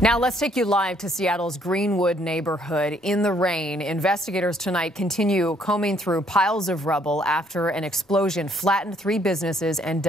Now let's take you live to Seattle's Greenwood neighborhood. In the rain, investigators tonight continue combing through piles of rubble after an explosion flattened three businesses and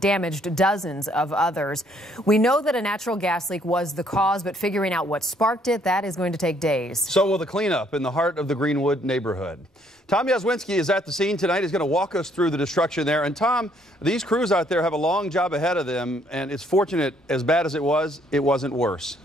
damaged dozens of others. We know that a natural gas leak was the cause, but figuring out what sparked it, that is going to take days. So will the cleanup in the heart of the Greenwood neighborhood. Tom Yazwinski is at the scene tonight. He's going to walk us through the destruction there. And Tom, these crews out there have a long job ahead of them, and it's fortunate, as bad as it was, it wasn't worse.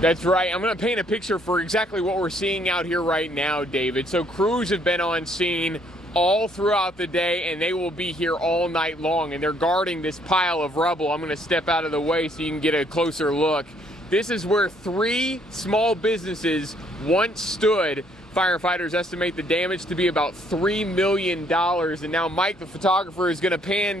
That's right. I'm going to paint a picture for exactly what we're seeing out here right now, David. So crews have been on scene all throughout the day and they will be here all night long and they're guarding this pile of rubble. I'm going to step out of the way so you can get a closer look. This is where three small businesses once stood Firefighters estimate the damage to be about $3 million. And now Mike, the photographer, is going to pan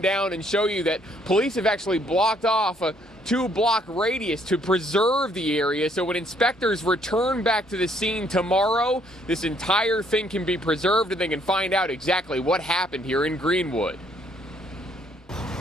down and show you that police have actually blocked off a two block radius to preserve the area. So when inspectors return back to the scene tomorrow, this entire thing can be preserved and they can find out exactly what happened here in Greenwood.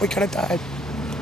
We could have died.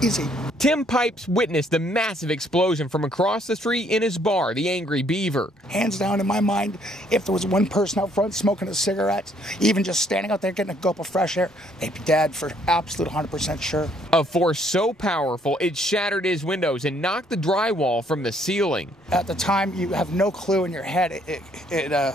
Easy. Tim Pipes witnessed the massive explosion from across the street in his bar, the Angry Beaver. Hands down, in my mind, if there was one person out front smoking a cigarette, even just standing out there getting a gulp of fresh air, they'd be dead for absolute 100% sure. A force so powerful it shattered his windows and knocked the drywall from the ceiling. At the time, you have no clue in your head. It, it, it, uh,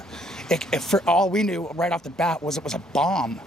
it, it for all we knew right off the bat was it was a bomb.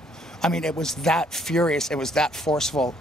I mean, it was that furious. It was that forceful.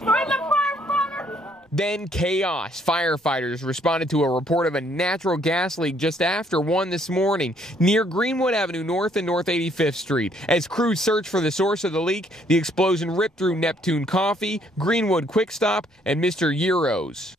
Then chaos. Firefighters responded to a report of a natural gas leak just after 1 this morning near Greenwood Avenue North and North 85th Street. As crews searched for the source of the leak, the explosion ripped through Neptune Coffee, Greenwood Quick Stop, and Mr. Gyros.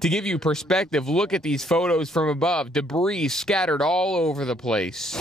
To give you perspective, look at these photos from above. Debris scattered all over the place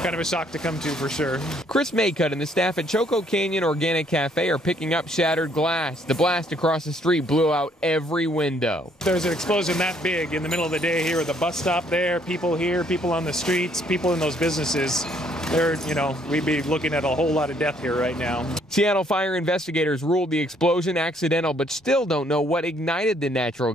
kind of a shock to come to for sure. Chris Maycutt and the staff at Choco Canyon Organic Cafe are picking up shattered glass. The blast across the street blew out every window. There's an explosion that big in the middle of the day here at the bus stop there, people here, people on the streets, people in those businesses there, you know, we'd be looking at a whole lot of death here right now. Seattle fire investigators ruled the explosion accidental, but still don't know what ignited the natural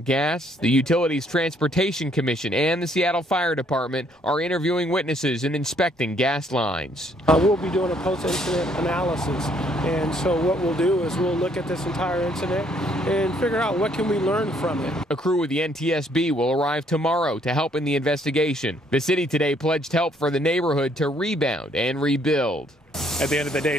gas. The Utilities Transportation Commission and the Seattle Fire Department are interviewing witnesses and inspecting gas lines. Uh, we'll be doing a post-incident analysis, and so what we'll do is we'll look at this entire incident and figure out what can we learn from it. A crew with the NTSB will arrive tomorrow to help in the investigation. The city today pledged help for the neighborhood to rebound and rebuild. At the end of the day,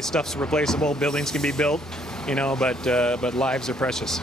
stuff's replaceable. Buildings can be built, you know, but uh, but lives are precious.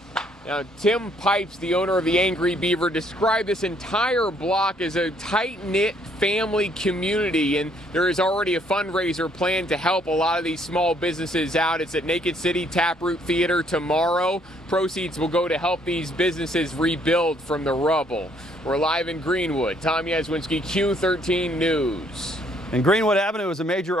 Now, Tim Pipes, the owner of the Angry Beaver, described this entire block as a tight knit family community, and there is already a fundraiser planned to help a lot of these small businesses out. It's at Naked City Taproot Theater tomorrow. Proceeds will go to help these businesses rebuild from the rubble. We're live in Greenwood. Tom Yazwinski, Q13 News. And Greenwood Avenue is a major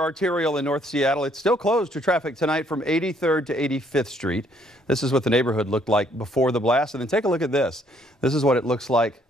arterial in North Seattle. It's still closed to traffic tonight from 83rd to 85th Street. This is what the neighborhood looked like before the blast. And then take a look at this. This is what it looks like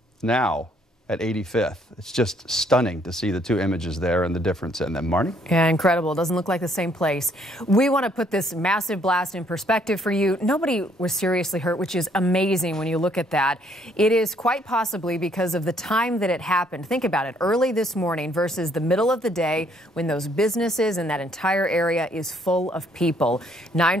now at 85th. It's just stunning to see the two images there and the difference in them. Marnie? Yeah, incredible. Doesn't look like the same place. We want to put this massive blast in perspective for you. Nobody was seriously hurt, which is amazing when you look at that. It is quite possibly because of the time that it happened. Think about it. Early this morning versus the middle of the day when those businesses and that entire area is full of people. Nine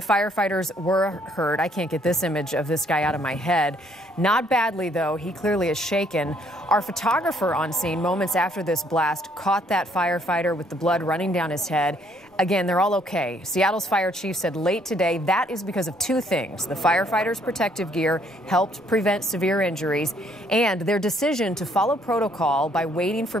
firefighters were hurt. I can't get this image of this guy out of my head. Not badly, though. He clearly is shaken. Our photographer on scene moments after this blast caught that firefighter with the blood running down his head. Again, they're all okay. Seattle's fire chief said late today that is because of two things. The firefighters' protective gear helped prevent severe injuries, and their decision to follow protocol by waiting for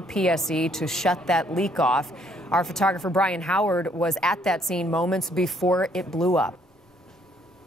PSE to shut that leak off. Our photographer Brian Howard was at that scene moments before it blew up.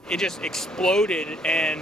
It just exploded and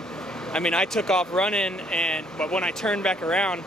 I mean, I took off running, and but when I turned back around,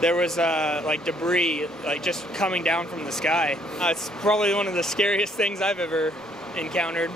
there was uh, like debris like just coming down from the sky. Uh, it's probably one of the scariest things I've ever encountered.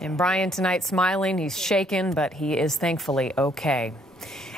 And Brian tonight smiling, he's shaken, but he is thankfully okay.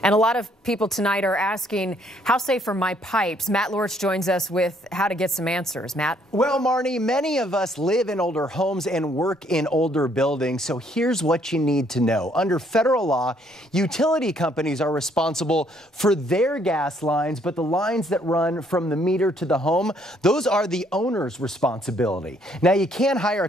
And a lot of people tonight are asking, how safe are my pipes? Matt Lorch joins us with how to get some answers. Matt? Well, Marnie, many of us live in older homes and work in older buildings, so here's what you need to know. Under federal law, utility companies are responsible for their gas lines, but the lines that run from the meter to the home, those are the owner's responsibility. Now, you can hire a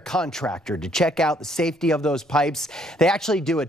contractor to check out the safety of those pipes. They actually do a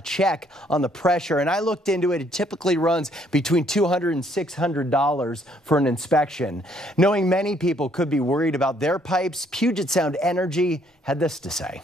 check on the pressure, and I looked into it. It typically runs between $200 and $600 for an inspection. Knowing many people could be worried about their pipes, Puget Sound Energy had this to say.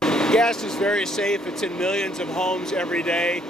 Gas is very safe. It's in millions of homes every day.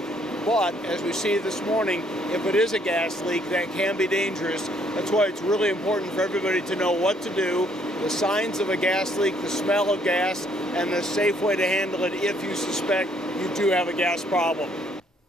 But as we see this morning, if it is a gas leak, that can be dangerous. That's why it's really important for everybody to know what to do, the signs of a gas leak, the smell of gas, and the safe way to handle it if you suspect you do have a gas problem.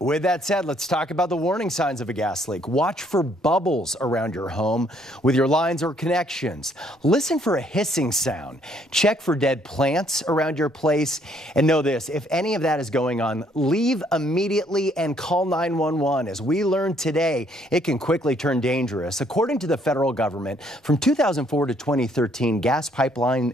With that said, let's talk about the warning signs of a gas leak. Watch for bubbles around your home with your lines or connections. Listen for a hissing sound. Check for dead plants around your place. And know this if any of that is going on, leave immediately and call 911. As we learned today, it can quickly turn dangerous. According to the federal government, from 2004 to 2013, gas pipeline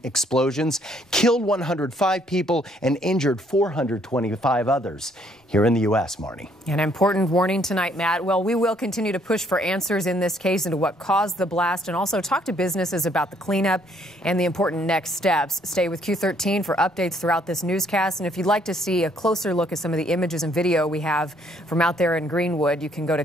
explosions killed 105 people and injured 425 others here in the U.S., Marnie. An important warning tonight, Matt. Well, we will continue to push for answers in this case into what caused the blast and also talk to businesses about the cleanup and the important next steps. Stay with Q13 for updates throughout this newscast. And if you'd like to see a closer look at some of the images and video we have from out there in Greenwood, you can go to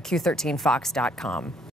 Q13Fox.com.